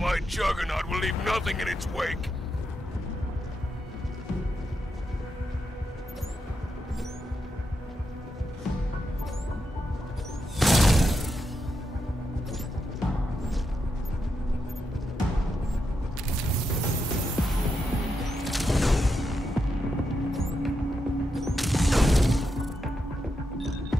My juggernaut will leave nothing in its wake.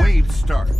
Wave start.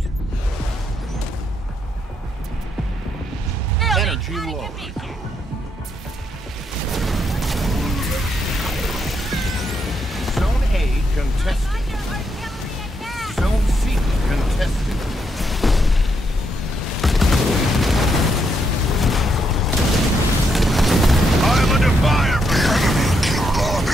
at me.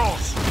controls.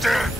dead!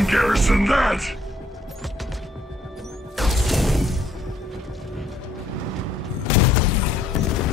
Adam Garrison that!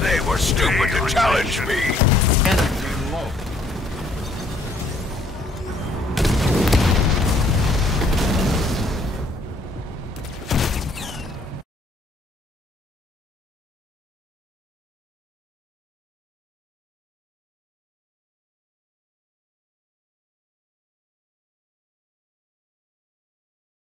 They were stupid to challenge me!